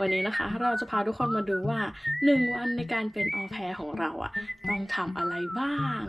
วันนี้นะคะ เราจะพาทุกคนมาดูว่า 1 วันในการเป็นออแพรของเราอะต้องทำอะไรบ้าง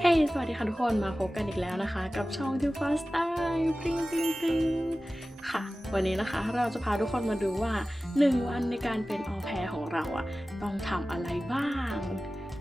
เฮ้ยสวัสดีค่ะทุกคนมาพบกันอีกแล้วนะคะ กับช่องที่ First Time ปริงปริงปริง ค่ะ วันนี้นะคะเราจะพาทุกคนมาดูว่า 1 วันในการเป็นออแพรของเราอะต้องทำอะไรบ้าง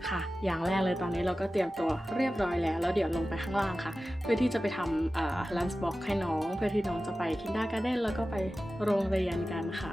ค่ะ อย่างแรกเลยตอนนี้เราก็เตรียมตัวเรียบร้อยแล้ว แล้วเดี๋ยวลงไปข้างล่างค่ะ เพื่อที่จะไปทำลันช์บ็อกให้น้อง เพื่อที่น้องจะไปคินดาการ์เด้นแล้วก็ไปโรงเรียนกันค่ะ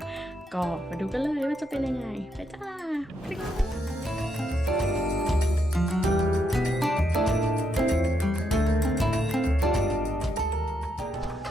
ก็มาดูกันเลยว่าจะเป็นยังไง ไปจ้า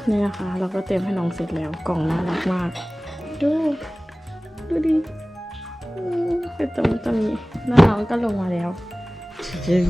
นี่นะคะ เราก็เตรียมให้น้องเสร็จแล้วกล่องน่ารักมาก ดู ดูดิอืมคือตรงจะมีหน้าน้องก็ลงมาแล้วจึง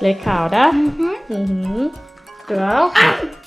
เล็กขาวนะ Mhm. อือหือเดี๋ยว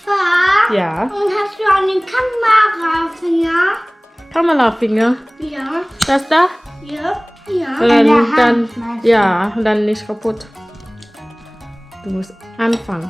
Far, ja und hast du eine Kamerafinger? kann man auf Finger Ja. das da Ja. Ja. dann der Hand, dann meinst du? ja dann nicht kaputt du musst anfangen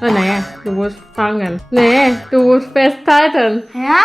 oh, nee du musst fangen nee du musst festhalten Ja.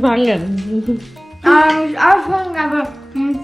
fangen Aber ich aufhören, aber hm,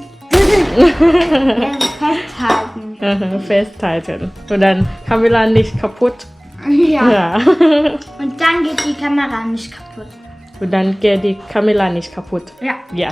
festhalten. festhalten und dann Kamera nicht kaputt Ja. ja Und dann geht die Kamera nicht kaputt. und dann geht die Kamera nicht kaputt Ja. Ja.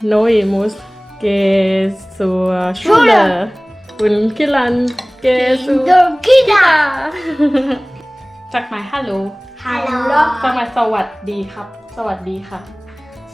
Noi muss geh zur Schule. Schule. Und Kilan geh zu. So, Kita. จักหมายฮัลโหล Hallo. จักหมายสวัสดีครับ สวัสดีค่ะ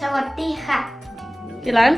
Sawadika. กิลัน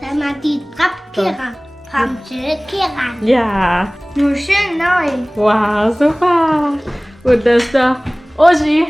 Samadi Trappkira. Pamche Kira. Ja. Nur schön neu. Wow, super. Und das da. Oshi.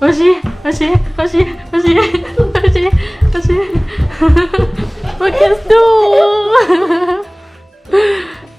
Oshi. Oshi. Oshi. Oshi. Oshi. Oshi. Wo gehst du? Ja, der Oshi geht nach Kita, oder? Hm? Guck, guck. Wow, der Zug. ตอ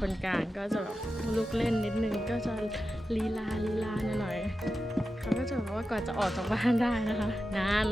คนกลางก็จะแบบลูกเล่นนิดนึงก็จะลีลาลีลาหน่อยๆเขาก็จะบอกว่ากว่อนจะออกจากบ้านได้นะคะนาน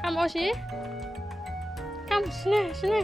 คำโอชิคำชเน่ชเน่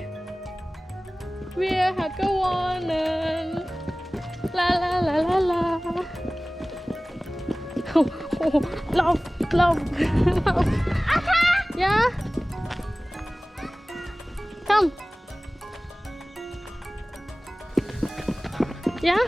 Wir hat gewonnen. La la la la la. Oh, oh, lauf, lauf, lauf. Ja? Komm. Ja?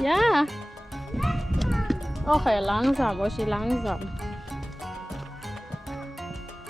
Ja. Okay, langsam, Oshi, langsam.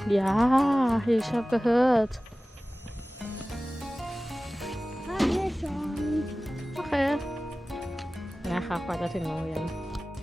Ja, ich habe gehört. Haben schon. โอเคนะคะกว่าจะถึงโรงเรียน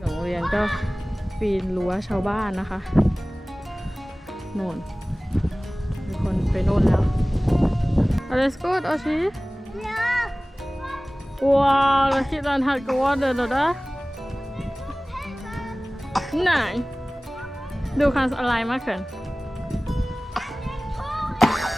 โรงเรียนก็ปีนรั้วชาวบ้านนะคะโน่นมีคนไปโน่นแล้ว Alles gut, Oshi? Ja. Wow, das Kind hat gewonnen, oder? Nein. Du kannst allein machen.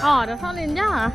Oh, das hat ihn ja.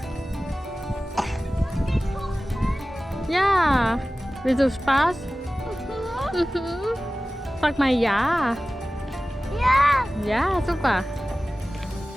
Ja. Willst du Spaß? Mhm. Sag mal ja. Ja. Ja, super.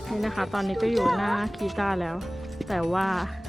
นี่นะคะ ตอนนี้ก็อยู่หน้าคีตาแล้ว แต่ว่า Far.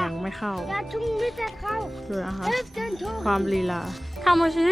ยังไม่เข้า Ja, zum Mittag raus. ดูนะคะ Hilf den Tor. ความลีลาคาโมชิ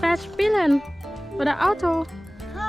Fährt spielen oder Auto Ja.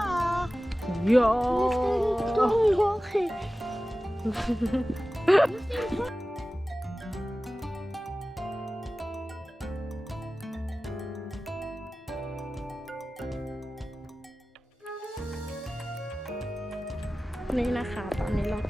Ja Tor hoch. นี่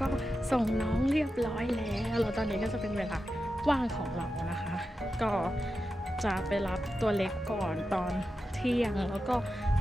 ก็ส่งน้องเรียบร้อยแล้วแล้วตอนนี้ก็จะเป็นเวลาว่างของเรานะคะ ก็จะไปรับตัวเล็กก่อนตอนเที่ยงแล้วก็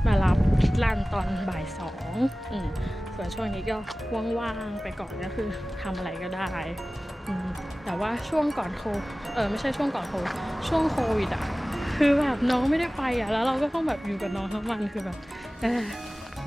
มารับลันตอนบ่ายสองอืมส่วนช่วงนี้ก็ว่างๆไปก่อนก็คือทำอะไรก็ได้อืมแต่ว่าช่วงก่อนโคเออไม่ใช่ช่วงก่อนโควิดช่วงโควิดอะคือแบบน้องไม่ได้ไปอะแล้วเราก็ต้องแบบอยู่กับน้องทั้งวันคือแบบ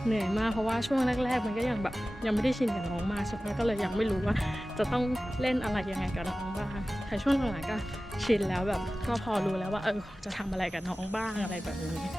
เหนื่อยมากเพราะว่าช่วงแรกๆ มันก็ยังแบบยังไม่ได้ชินกับน้องมากใช่ไหมก็เลยยังไม่รู้ว่า จะต้องเล่นอะไรยังไงกับน้องบ้างแต่ช่วงหลังๆก็ชินแล้วแบบก็พอรู้แล้วว่าเออจะทำอะไรกับน้องบ้างอะไรแบบนี้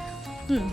อืม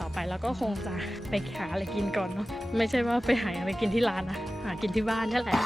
ต่อไปเราก็คงจะไปหาอะไรกินก่อนเนาะไม่ใช่ว่าไปหาอะไรกินที่ร้านนะหากินที่บ้านนี่แหละ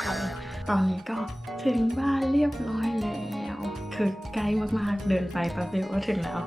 ตอนนี้ก็ถึงบ้านเรียบร้อยแล้วคือใกล้มากๆเดินไปแป๊บเดียวก็ถึงแล้ว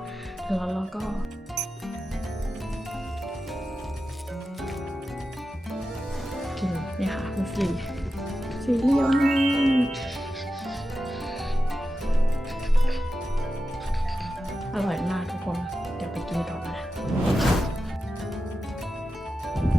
แล้วเราก็ กินนี่ค่ะมุสลีสีเหลียวมากอร่อยมากทุกคน เดี๋ยวไปกินก่อนนะ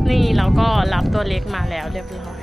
นี่เราก็รับตัวเล็กมาแล้วเรียบร้อย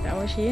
แต่ว่าชี้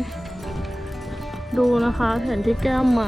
ดูนะคะ เห็นที่แก้มไหม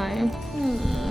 อืม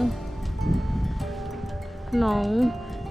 น้อง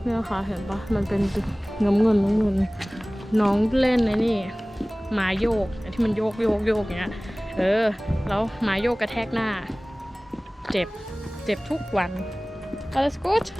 เนี่ยค่ะเห็นปะมันเป็นเงินเงินเงิน น้องเล่นในนี่ หมาโยกไอ้ที่มันโยกโยกโยกอย่างเงี้ย เออ แล้วหมาโยกกระแทกหน้า เจ็บ เจ็บทุกวัน Alles gut?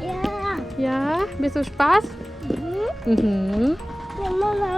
Ja. Ja? Bist du Spaß? Mhm. Mhm. Ja, Mama.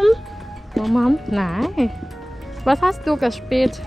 Mama? Nein. Was hast du gespielt?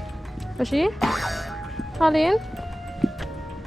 Waschi? Pauline?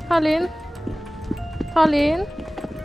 Pauline? Pauline?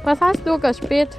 Was hast du gespielt?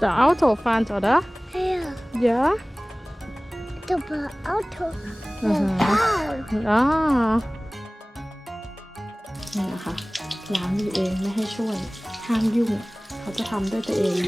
Der Autofahren, oder? Ja. Ja? Super Auto. Mhm. Ja. อ่านี่นะคะล้างอยู่เองไม่ให้ช่วยห้ามยุ่ง เขาจะทำด้วยตัวเอง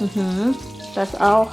Mhm, das auch.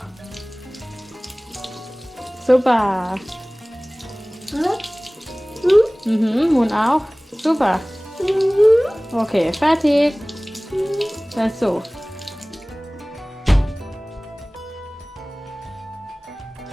Super. Mhm, Mund auch. Super. Okay, fertig. Dann so.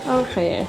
Okay.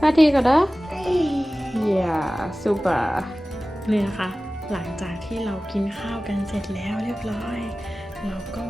Fertig, oder? Ja, super. นี่นะคะ หลังจากที่เรากินข้าวกันเสร็จแล้วเรียบร้อย เราก็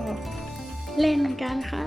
เล่นกันค่ะ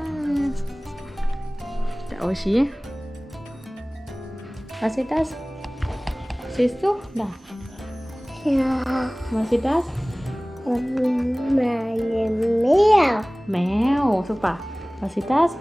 Siehst du? Da. Ja. Was ist das? Meine Meer. Mèo, super. Was ist das?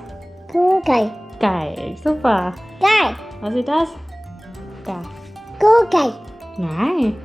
Kuckuck. Geil, super. Geil. Was ist das? Da. Kuckuck. Nein.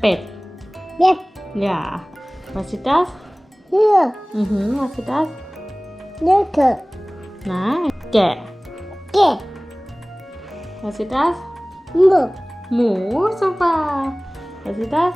Bett. Jetzt Ja. Was ist das? hier. Mhm, was ist das? Lücke. Nein. Gä. Geh. Was ist das? Mu. Mu, super. Was ist das?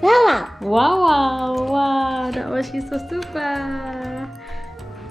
Mama. Wow, wow, wow. Der Oschi ist so super.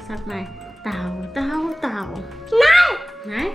Sag mal. Tau, tau, tau. Nein. Nein?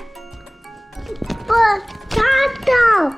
Potato.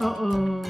Oh oh.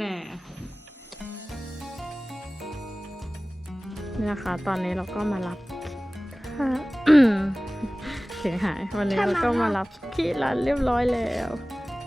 Nè นี่นะคะ ตอนนี้เราก็มารับค่ะเสียงหาย วันนี้เราก็มารับขี้ร้านเรียบร้อยแล้ว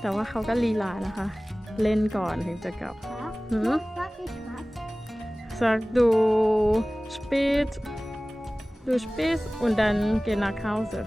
แต่ว่าเขาก็ลีลานะคะ เล่นก่อนถึงจะกลับ Hm? Was ist was? Sag du spielst, du spielst und dann geh nach Hause.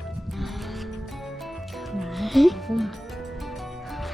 Nein,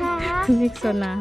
Ha. nicht so nah.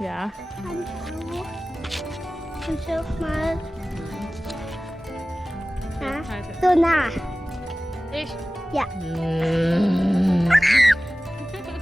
Ja. Kannst du auch mal. Ha? Also, So nah. ich? Ja. Mm.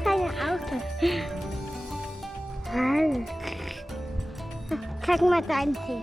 Keine Auto. Zeig mal deinen Tee.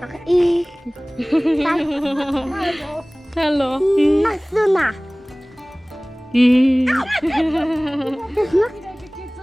Ach, ich. Hallo. Hallo. Mach so nah. I. Das macht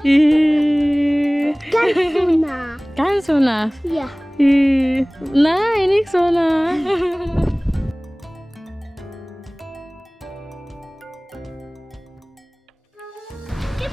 I. ganz so nah. Ganz so nah. Ja. I. Nein, nicht so nah.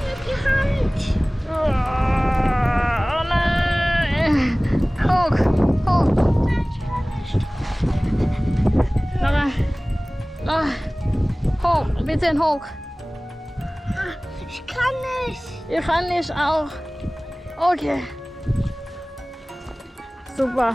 mit die Hand. Oh nein. Hoch, hoch. Nochmal. Nochmal. Hoch, ein bisschen hoch. Ich kann nicht. Ihr kann nicht auch. โอเค สุปะ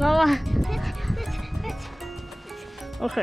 แล้วอะโอเค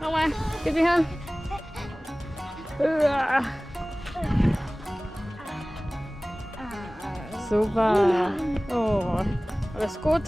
ลงมากินดิฮันเออสุปะโอ้ alles gut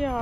อย่า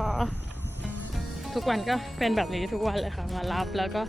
ทุกวันก็เป็นแบบนี้ทุกวันเลยค่ะ มารับแล้วก็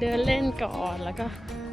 เดินเล่นก่อนแล้วก็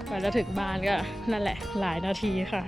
กว่าจะถึงบ้านก็นั่นแหละหลายนาทีค่ะ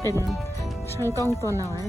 เป็นช่างกล้องตัวน้อย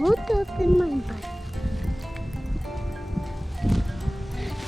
Foto in mein Ball.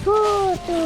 Foto.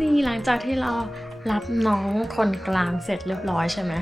นี่หลังจากที่เรารับน้องคนกลางเสร็จเรียบร้อยใช่ไหม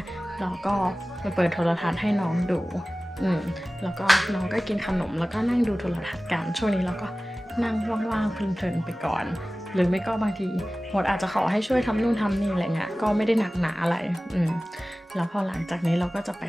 เราก็ไปเปิดโทรทัศน์ให้น้องดู อืม แล้วก็น้องก็กินขนมแล้วก็นั่งดูโทรทัศน์กัน ช่วงนี้เราก็นั่งว่างๆเพลินๆไปก่อน หรือไม่ก็บางทีหมดอาจจะขอให้ช่วยทำนู่นทำนี่อะไรเงี้ยก็ไม่ได้หนักหนาอะไรอืมแล้วพอหลังจากนี้เราก็จะไป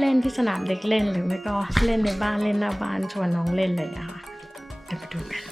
เล่นที่สนามเด็กเล่น หรือไม่ก็เล่นในบ้านเล่นหน้าบ้านชวนน้องเล่นอะไรอย่างเงี้ยค่ะเดี๋ยวไปดูกัน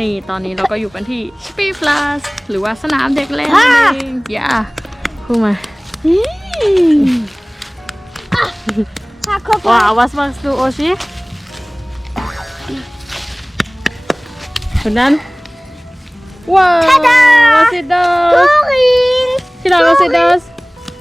นี่ตอนนี้เราก็อยู่กันที่สปีฟลาสหรือว่าสนามเด็กเล่นนั่นเองอย่าพูดมา Sag guck mal. Wow, was machst du, Oshi? Und dann? Wow, Tada! was ist das? Corinne. Kira, was ist das?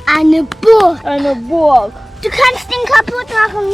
Eine Burg. Eine Burg. Du kannst den kaputt machen.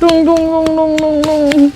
Dung, dung, dung, dung, dung, dung.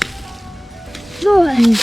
So. Äh,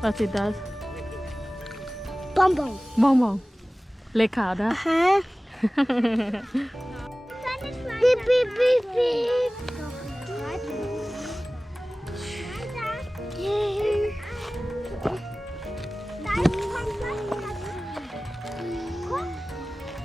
Was ist das? Bonbon. Bonbon. Lecker, oder? Hä? Piep, piep, piep, piep. Guck,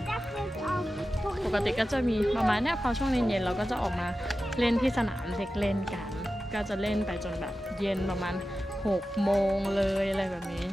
das ist auch ปกติก็จะมีประมาณเนี้ยพอช่วงเย็นๆเราก็จะออกมา เล่นที่สนามเด็กเล่นกัน ก็จะเล่นไปจนแบบเย็นประมาณ6โมงเลยอะไรแบบนี้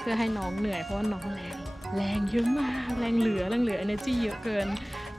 เพื่อให้น้องเหนื่อยเพราะว่าน้องแรงแรงเยอะมาก แรงเหลือแรงเหลือ energy เยอะเกิน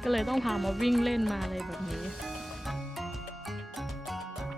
ก็เลยต้องพามาวิ่งเล่นมาอะไรแบบนี้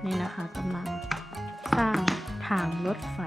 นี่นะคะกำลังสร้างทางรถไฟ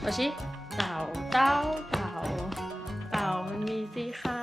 โอชิเต่าเต่าเต่าเต่ามันมีสีขา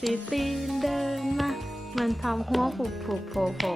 สีตีนเดินมา มันทำหัวผุบผุบโผล่โผล่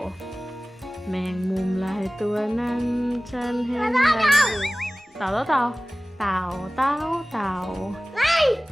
แมงมุมลายตัวนั้น ฉันเห็นมันอยู่เต่าเต่าเต่าเต่าเต่าเต่า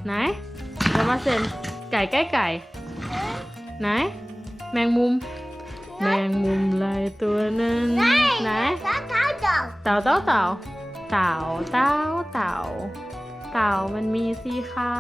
ไหนเดี๋ยวมาเซ็นไก่ใกล้ไก่ ไหน แมงมุม แมงมุมลายตัวนั้นไหน Das Auto. เต่าเต่าเต่าเต่าเต่าเต่าเต่ามันมีสีขา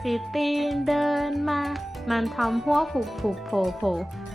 สีตีนเดินมา มันทำหัวผุบผุบโผล่โผล่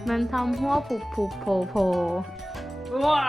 มันทำหัวผุบผุบโผล่โผล่ว้า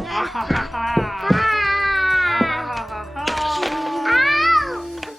Au.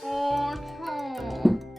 โอ้โห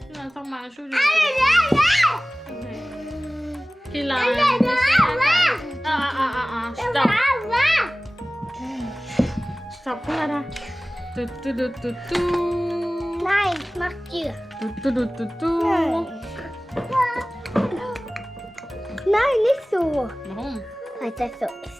ที่เราต้องมาช่วยดูที่ร้านไม่ใช่อ่าอ่าอ่าอ่า stop จับขึ้นมาได้ตุ๊ดตุ๊ดตุ๊ดตุ๊ดตุ๊ด Nein, mach dir. ตุ๊ดตุ๊ดตุ๊ดตุ๊ด Nein, nicht so. อืม Weil das so ist.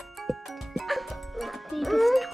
Wie bist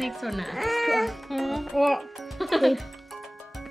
นี่ส่วนไหน du? โอ้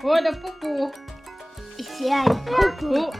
โอ้เดี๋ยวปุ๊บปู Ich sehe ein ปุ๊บ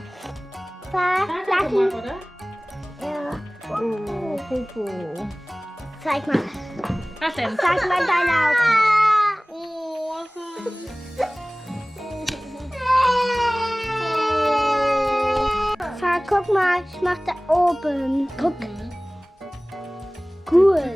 Vater. ถ้าจะ Lass มา ihn. ก่อนนะ Ja. โอ้ปุ๊บปู Zeig mal. ถ้าเสร็จ Zeig mal deine Augen. Guck mal, ich mach da oben. Guck, อืม cool.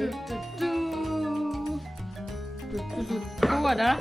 ตุ๊ดตุ๊ดตุ๊ดตุ๊ดตุ๊ดตัวนะ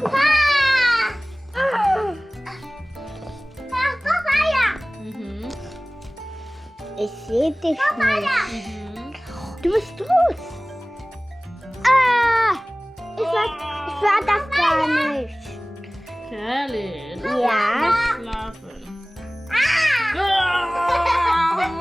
อือหือ Ich sehe dich nicht. อือหือ Du bist los. Ah, ich war, ich war das gar nicht. แค่เลย Ja. ลา เฟน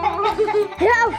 Hör auf.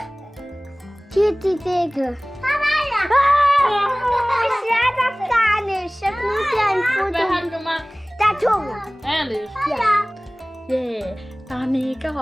Hier die Säge. Ah, ich war das gar nicht. Ich muss dir ein ไป Foto. หันกันมา Da Tung. แค่เลย Ja. เย่ตอนนี้ก็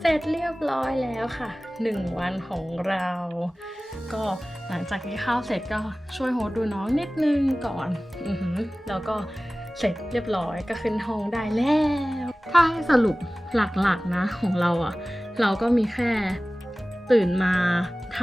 เสร็จเรียบร้อยแล้วค่ะหนึ่งวันของเรา ก็หลังจากที่ข้าวเสร็จก็ช่วยโฮสต์ดูน้องนิดนึงก่อนอือหือแล้วก็เสร็จเรียบร้อยก็ขึ้นห้องได้แล้ว ถ้าให้สรุปหลักๆนะของเราอะ เราก็มีแค่ตื่นมาท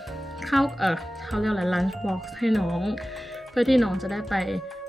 ำข้าวเออเขาเรียกอะไร lunch box ให้น้อง เพื่อที่น้องจะได้ไป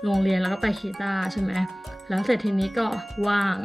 โรงเรียนแล้วก็ไปคีตาใช่ไหมแล้วเสร็จทีนี้ก็ว่าง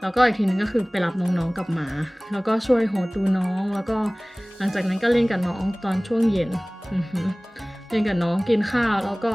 แล้วก็อีกทีนึงก็คือไปรับน้องๆกลับมา แล้วก็ช่วยโฮสต์ดูน้อง แล้วก็หลังจากนั้นก็เล่นกับน้องตอนช่วงเย็นเล่นกับน้องกินข้าวแล้วก็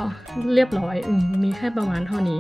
เรียบร้อยอมมีแค่ประมาณเท่านี้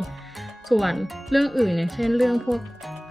ส่วนเรื่องอื่นอย่างเช่นเรื่องพวก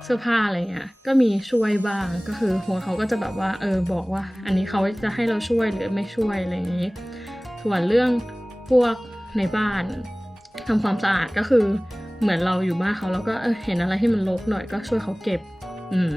สื้อผ้าอะไรเงี้ยก็มีช่วยบ้างก็คือโฮสต์เขาก็จะแบบว่าเออบอกว่า อันนี้เขาจะให้เราช่วยหรือไม่ช่วยอะไรอย่างนี้ ส่วนเรื่องพวกในบ้านทำความสะอาดก็คือเหมือนเราอยู่บ้านเขาแล้วก็เออเห็นอะไรที่มันรกหน่อยก็ช่วยเขาเก็บ อืม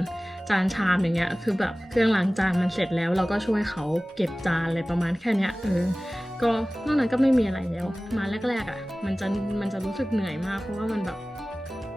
จานชามอย่างเงี้ย คือแบบเครื่องล้างจานมันเสร็จแล้ว เราก็ช่วยเขาเก็บจานอะไรประมาณแค่เนี้ยเออก็นอกนั้นก็ไม่มีอะไรแล้ว มาแรกๆอะ่ะ มันจะมันจะรู้สึกเหนื่อยมาก เพราะว่ามันแบบ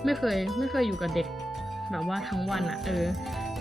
ไม่เคยไม่เคยอยู่กับเด็ก แบบว่าทั้งวันอะ่ะเออ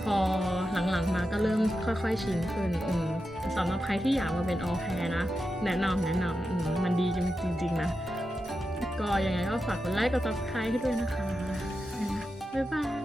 พอหลังๆมาก็เริ่มค่อยๆชินขึ้นอืมสำหรับใครที่อยากมาเป็นออแพรนะ แนะนำแนะนำอืมมันดีจริงๆนะ ก็ยังไงก็ฝากกดไลค์กดซับสไคร้ให้ด้วยนะคะ บ๊ายบาย